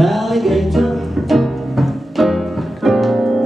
Alligator,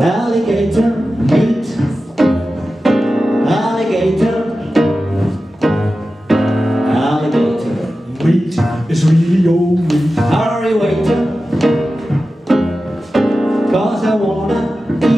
alligator alligator, alligator Meat really old. Hurry, cause I wanna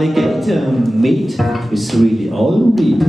Alligator meat is really all you need.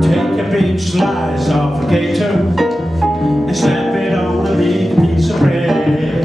Take a big slice of a gator and slap it on a big piece of bread.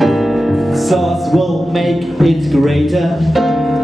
Sauce will make it greater.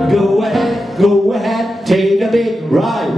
Go ahead, go ahead, take a big ride,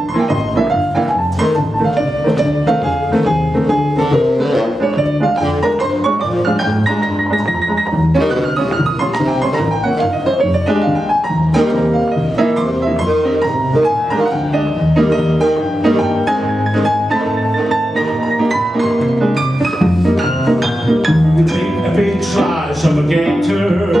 a gator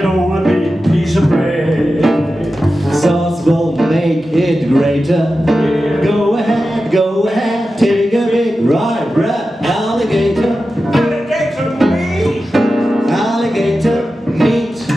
it on a big piece of bread. Sauce will make it greater. Go ahead, go ahead, take a big ride, red alligator. Alligator meat! Alligator meat.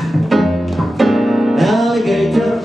Alligator.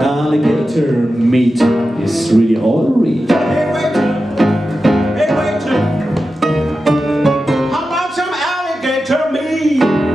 Alligator meat. you.